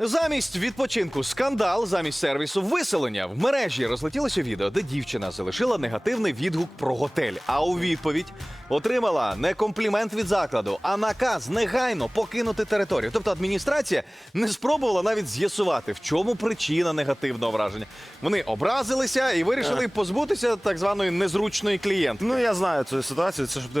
Замість відпочинку скандал, замість сервісу виселення в мережі розлетілося відео, де дівчина залишила негативний відгук про готель. А у відповідь отримала не комплімент від закладу, а наказ негайно покинути територію. Тобто адміністрація не спробувала навіть з'ясувати, в чому причина негативного враження. Вони образилися і вирішили позбутися так званої незручної клієнтки. Ну я знаю цю ситуацію. Це щоб ти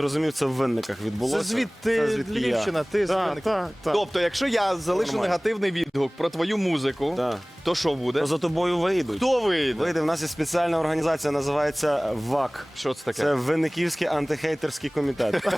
розумів, це в винниках відбулося. Це звідти Це звідки я. Львівщина, ти з Винника. так, так. Тобто, якщо я залишу Нормально. негативний відгук про твою музику, Так. То що буде? За тобою вийдуть. Хто вийде? Вийде, в нас є спеціальна організація, називається ВАК. Що це таке? Це Винниківський антихейтерський комітет.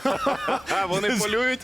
А, вони полюють.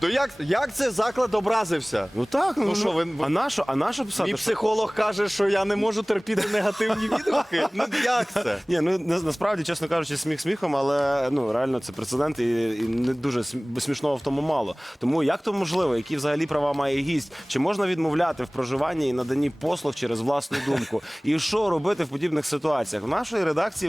То як, як це заклад образився? Ну так, ну, Ну що, ви- а нащо, а нащо писати? Мій психолог каже, що я не можу терпіти негативні відгуки. Ну як це? Ні, ну на- насправді, чесно кажучи, сміх сміхом, але ну реально це прецедент і, і не дуже смішного в тому мало. Тому як то можливо, які взагалі права має гість? Чи можна відмовляти в проживанні і наданні послуг через власну думку? І що робити в подібних ситуаціях? В нашої редакції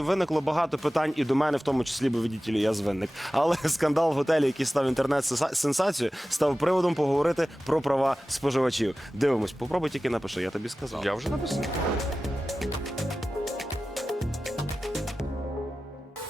виникло багато питань, і до мене, в тому числі, бо відділі я звинник. Але скандал в готелі, який став інтернет-сенсацією, став приводом поговорити про права споживачів. Дивимось, попробуй тільки напиши, я тобі сказав. Я вже написав.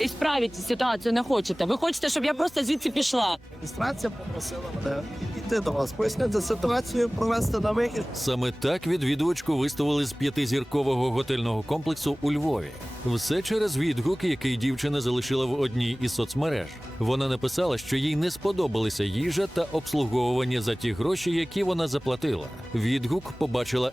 Справити ситуацію не хочете. Ви хочете, щоб я просто звідси пішла. Адміністрація попросила мене йти до вас, пояснити ситуацію, провести на вихід. Саме так відвідувачку виставили з п'ятизіркового готельного комплексу у Львові. Все через відгук, який дівчина залишила в одній із соцмереж. Вона написала, що їй не сподобалися їжа та обслуговування за ті гроші, які вона заплатила. Відгук побачила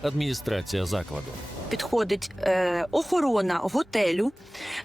адміністрація закладу. Підходить е, охорона готелю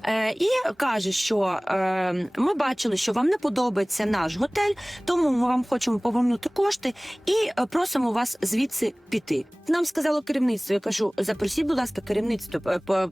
е, і каже, що е, ми бачили, що вам не подобається наш готель, тому ми вам хочемо повернути кошти і е, просимо вас звідси піти. Нам сказало керівництво. Я кажу, запросіть, будь ласка, керівництво,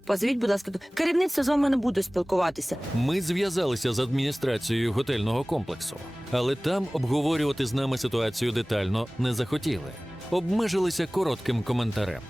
позвіть, будь ласка, керівництво з вами не буде спілкуватися. Ми зв'язалися з адміністрацією готельного комплексу, але там обговорювати з нами ситуацію детально не захотіли. Обмежилися коротким коментарем.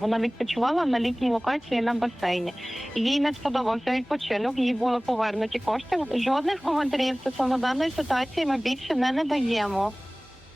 Вона відпочивала на літній локації на басейні. Їй не сподобався відпочинок, їй були повернуті кошти. Жодних коментарів стосовно даної ситуації ми більше не надаємо.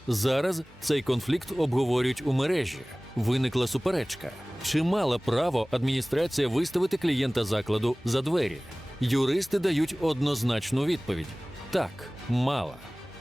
Зараз цей конфлікт обговорюють у мережі. Виникла суперечка. Чи мала право адміністрація виставити клієнта закладу за двері? Юристи дають однозначну відповідь: так, мала.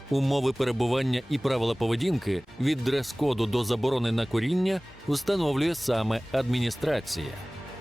Умови перебування і правила поведінки від дрес-коду до заборони на куріння встановлює саме адміністрація.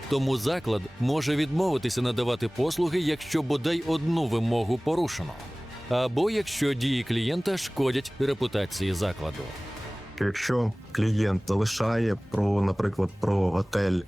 Тому заклад може відмовитися надавати послуги, якщо бодай одну вимогу порушено, або якщо дії клієнта шкодять репутації закладу. Якщо клієнт залишає про, наприклад, про готель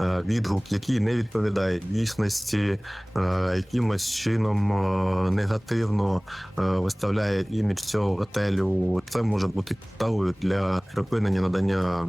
відгук, який не відповідає дійсності, е, якимось чином е, негативно е, виставляє імідж цього готелю, це може бути підставою для припинення надання е,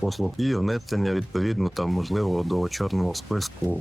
послуг і внесення відповідно там можливо до чорного списку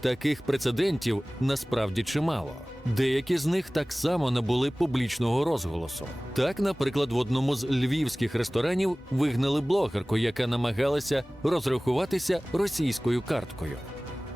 Таких прецедентів насправді чимало. Деякі з них так само не були публічного розголосу. Так, наприклад, в одному з львівських ресторанів вигнали блогерку, яка намагалася розрахуватися російською карткою.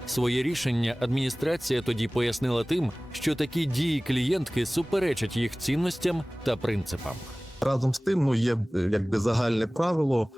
Своє рішення адміністрація тоді пояснила тим, що такі дії клієнтки суперечать їх цінностям та принципам. Разом з тим, ну є якби загальне правило,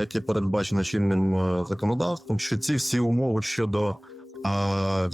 яке передбачено чинним е, законодавством, що ці всі умови щодо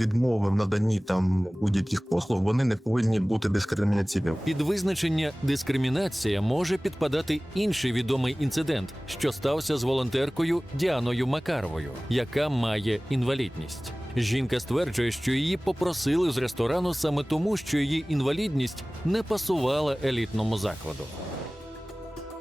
відмови в наданні там будь-яких послуг, вони не повинні бути дискримінаційними. Під визначення дискримінація може підпадати інший відомий інцидент, що стався з волонтеркою Діаною Макаровою, яка має інвалідність. Жінка стверджує, що її попросили з ресторану саме тому, що її інвалідність не пасувала елітному закладу.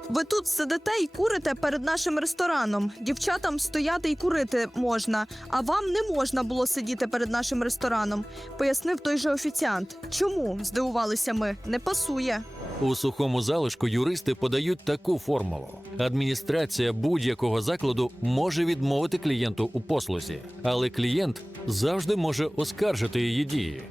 Ви тут сидите і курите перед нашим рестораном. Дівчатам стояти і курити можна, а вам не можна було сидіти перед нашим рестораном, пояснив той же офіціант. Чому здивувалися ми? Не пасує. У сухому залишку юристи подають таку формулу: адміністрація будь-якого закладу може відмовити клієнту у послузі, але клієнт завжди може оскаржити її дії,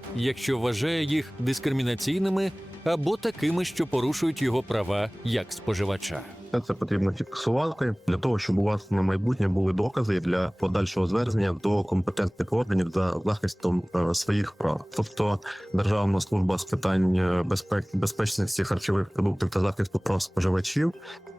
якщо вважає їх дискримінаційними або такими, що порушують його права як споживача. Це потрібно фіксувати для того, щоб у вас на майбутнє були докази для подальшого звернення до компетентних органів за захистом е, своїх прав. Тобто Державна служба з питань е, безпеки безпечності харчових продуктів та захисту прав споживачів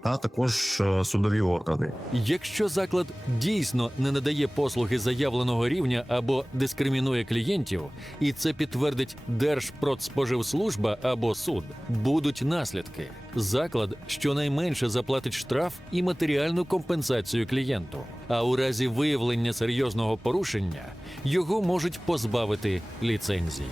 а також е, судові органи. Якщо заклад дійсно не надає послуги заявленого рівня або дискримінує клієнтів, і це підтвердить Держпродспоживслужба або суд, будуть наслідки. Заклад щонайменше заплатить штраф і матеріальну компенсацію клієнту. А у разі виявлення серйозного порушення його можуть позбавити ліцензії.